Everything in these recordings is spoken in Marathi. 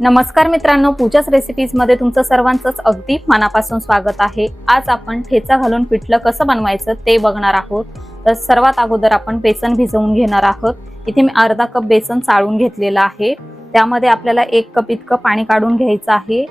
नमस्कार मित्रांनो पूजाच रेसिपीजमध्ये तुमचं सर्वांचंच अगदी मनापासून स्वागत आहे. आज आपण ठेचा घालून पिठलं कसं बनवायचं ते बघणार आहोत. तर सर्वात अगोदर आपण बेसन भिजवून घेणार आहोत. इथे मी अर्धा कप बेसन चाळून घेतलेलं आहे. त्यामध्ये आपल्याला एक कप इतकं पाणी काढून घ्यायचं आहे.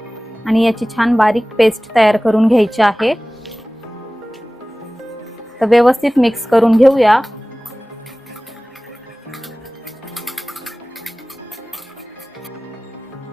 आणि याची छान बारीक पेस्ट तयार करून घ्यायची आहे. तर व्यवस्थित मिक्स करून घेऊया.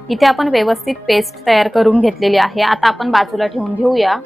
इथे आपण व्यवस्थित पेस्ट तयार करून घेतलेली आहे. आता आपण बाजूला ठेवून घेऊया.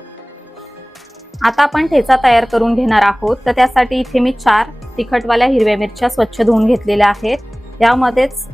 आता आपण ठेचा तयार करून घेणार आहोत. तर त्यासाठी इथे मी चार तिखटवाल्या हिरव्या मिरच्या स्वच्छ धुवून घेतलेल्या आहेत. यामध्येच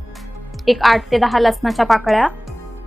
एक आठ ते दहा लसणाच्या पाकळ्या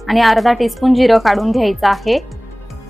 आणि अर्धा टीस्पून जिरं काढून घ्यायचं आहे.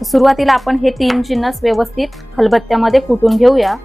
सुरुवातीला आपण हे तीन जिन्नस व्यवस्थित खलबत्त्यामध्ये कुटून घेऊया.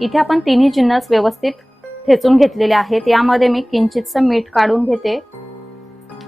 इथे आपण तिन्ही जिन्नस व्यवस्थित ठेचून घेतलेले आहेत. यामध्ये मी किंचितचं मीठ काढून घेते.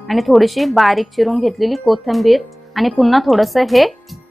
आणि थोडीशी बारीक चिरून घेतलेली कोथिंबीर आणि पुन्हा थोडस हे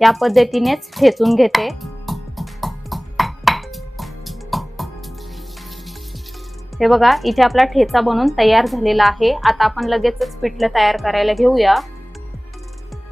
या पद्धतीनेच ठेचून घेते. हे बघा इथे आपला ठेचा बनून तयार झालेला आहे. आता आपण लगेचच पिठलं तयार करायला घेऊया.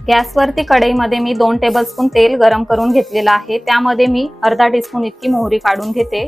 गॅसवरती कढईमध्ये मी दोन टेबलस्पून तेल गरम करून घेतलेलं आहे. त्यामध्ये मी अर्धा टीस्पून इतकी मोहरी काढून घेते.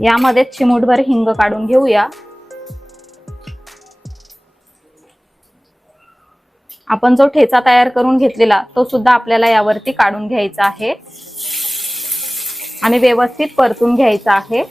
यामध्ये चिमूटभर हिंग काढून घेऊया. आपण जो ठेचा तयार करून घेतलेला तो सुद्धा आपल्याला यावरती काढून घ्यायचा आहे. आणि व्यवस्थित परतून घ्यायचा आहे.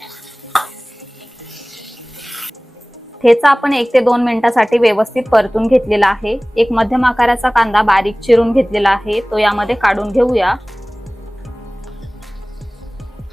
ठेचा आपण एक ते दोन मिनिटासाठी व्यवस्थित परतून घेतलेला आहे. एक मध्यम आकाराचा कांदा बारीक चिरून घेतलेला आहे. तो यामध्ये काढून घेऊया.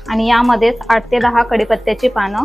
आणि यामध्येच आठ ते दहा कडीपत्त्याची पानं.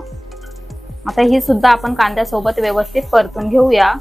आता ही सुद्धा आपण कांद्यासोबत व्यवस्थित परतून घेऊया.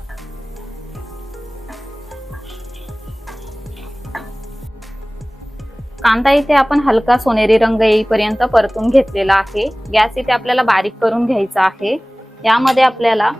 कांदा इथे आपण हलका सोनेरी रंग येईपर्यंत परतून घेतलेला आहे. गॅस इथे आपल्याला बारीक करून घ्यायचा आहे. यामध्ये आपल्याला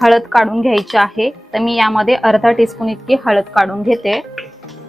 हळद काढून घ्यायची आहे. तर मी यामध्ये अर्धा टीस्पून इतकी हळद काढून घेते.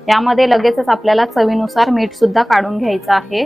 यामध्ये लगेचच आपल्याला चवीनुसार मीठ सुद्धा काढून घ्यायचं आहे.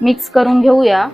मिक्स करून घेऊया.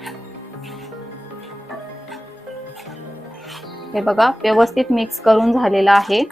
हे बघा व्यवस्थित मिक्स करून झालेलं आहे.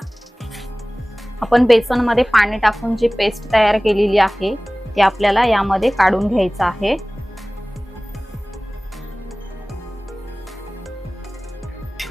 आपण बेसनमध्ये पाणी टाकून जी पेस्ट तयार केलेली आहे ती आपल्याला यामध्ये काढून घ्यायचं आहे.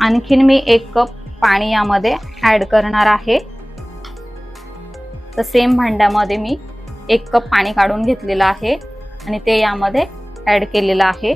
आणखीन मी एक कप पाणी यामध्ये ॲड करणार आहे. तर सेम भांड्यामध्ये मी एक कप पाणी काढून घेतलेलं आहे आणि ते यामध्ये ॲड केलेलं आहे.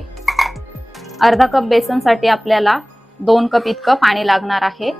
अर्धा कप बेसनसाठी आपल्याला दोन कप इतकं पाणी लागणार आहे.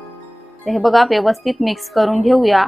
तर हे बघा व्यवस्थित मिक्स करून घेऊया.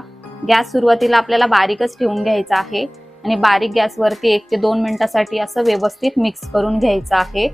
गॅस सुरुवातीला आपल्याला बारीकच ठेवून घ्यायचा आहे आणि बारीक गॅसवरती एक ते दोन मिनटासाठी असं व्यवस्थित मिक्स करून घ्यायचं आहे.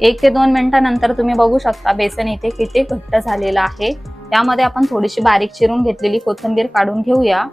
एक ते दोन मिनिटानंतर तुम्ही बघू शकता बेसन इथे किती घट्ट झालेलं आहे. त्यामध्ये आपण थोडीशी बारीक चिरून घेतलेली कोथिंबीर काढून घेऊया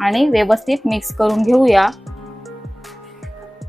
आणि व्यवस्थित मिक्स करून घेऊया.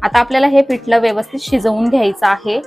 आता आपल्याला हे पिठलं व्यवस्थित शिजवून घ्यायचं आहे.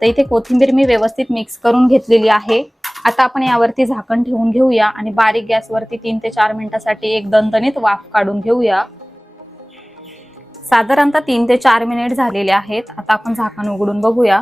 तर इथे कोथिंबीर मी व्यवस्थित मिक्स करून घेतलेली आहे. आता आपण यावरती झाकण ठेवून घेऊया आणि बारीक गॅसवरती तीन ते चार मिनिटासाठी एक दणदणीत वाफ काढून घेऊया. साधारणतः तीन ते चार मिनिट झालेले आहेत. आता आपण झाकण उघडून बघूया.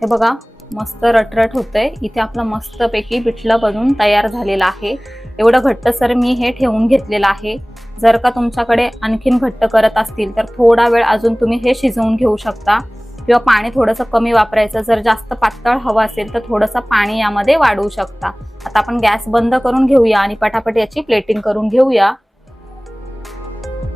हे बघा मस्त रटरट होतंय. इथे आपलं मस्तपैकी पिठलं बनून तयार झालेलं आहे. एवढं घट्टसर मी हे ठेवून घेतलेलं आहे. जर का तुमच्याकडे आणखीन घट्ट करत असतील तर थोडा वेळ अजून तुम्ही हे शिजवून घेऊ शकता. किंवा पाणी थोडंसं कमी वापरायचं. जर जास्त पातळ हवं असेल तर थोडंसं पाणी यामध्ये वाढवू शकता. आता आपण गॅस बंद करून घेऊया आणि पटापट याची प्लेटिंग करून घेऊया.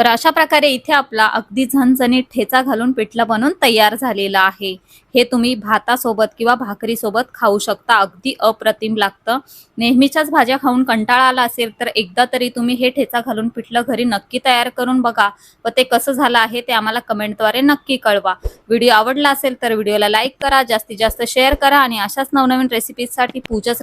तर अशा प्रकारे इथे आपला अगदी झणझणीत ठेचा घालून पिठलं बनून तयार झालेलं आहे. हे तुम्ही भातासोबत किंवा भाकरीसोबत खाऊ शकता. अगदी अप्रतिम लागतं. नेहमीच्याच भाज्या खाऊन कंटाळा आला असेल तर एकदा तरी तुम्ही हे ठेचा घालून पिठलं घरी नक्की तयार करून बघा. व ते कसं झालं आहे ते आम्हाला कमेंटद्वारे नक्की कळवा. व्हिडिओ आवडला असेल तर व्हिडिओला लाईक करा जास्तीत जास्त शेअर करा आणि अशाच नवनवीन रेसिपीजसाठी पूजाच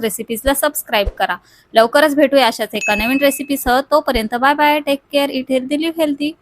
रेसिपीजला सबस्क्राईब करा. लवकरच भेटूया अशाच एका नवीन रेसिपीसह. तोपर्यंत bye bye. Take care. Eat healthy. Live healthy